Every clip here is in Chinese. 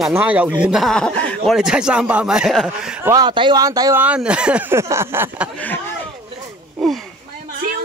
銀坑又遠啦，我哋真係三百米啊！哇，抵玩抵玩！超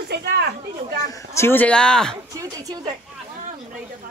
值啊！呢條價超值啊！超值超值，唔理就品。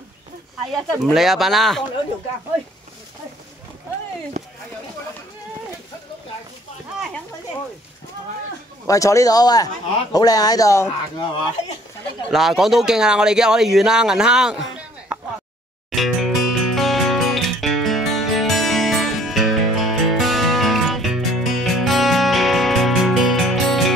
係啊，真唔理啊品啊當兩條價，去去去。唉，響佢先。喂，坐呢度喂，好靚喺度。嗱，講到好勁啊！我哋嘅我哋完啦，銀坑。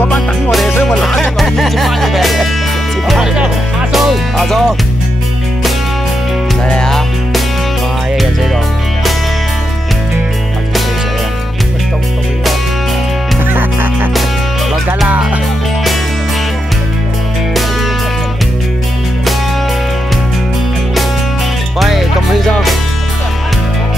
嗰班等我哋，所以我懶得講接翻佢哋。接翻佢哋。阿蘇。阿蘇，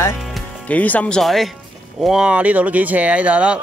角頭呢度咧幾深水，哇！呢度都几斜喺度咯。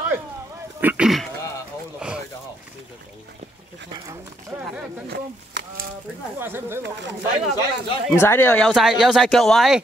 唔使呢度有晒有晒脚位，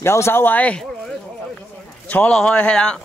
有手位，坐落去係啦。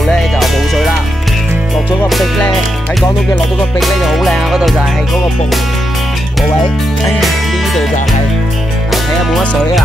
度咧就冇水啦，落咗個壁咧，喺港島嘅落咗個壁咧就好靚啊！嗰度就係嗰個瀑個位，哎呀呢度就係、嗱睇下冇乜水啊，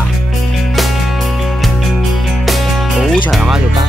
好長啊條街，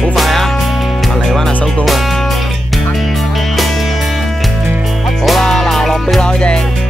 好快啊！爛泥灣啊收工啦，好啦嗱落壁啦佢哋。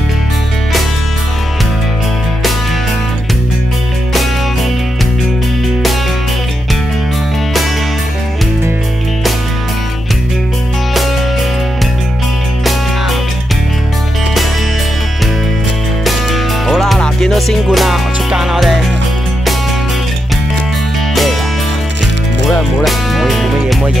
冇啦冇啦，冇冇乜嘢冇乜嘢。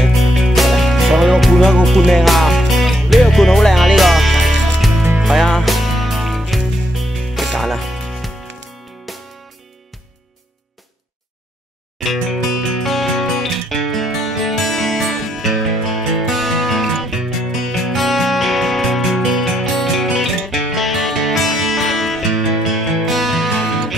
上去個罐啊，個罐靚啊，呢個罐好靓啊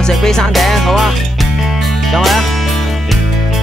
哦，石碑山頂好啊，上去啊，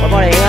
我幫你影啊，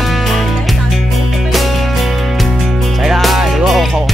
唔使啦，你嗰個號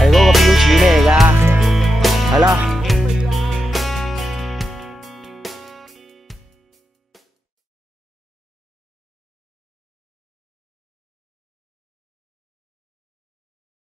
係嗰個標柱咩嚟㗎？係啦。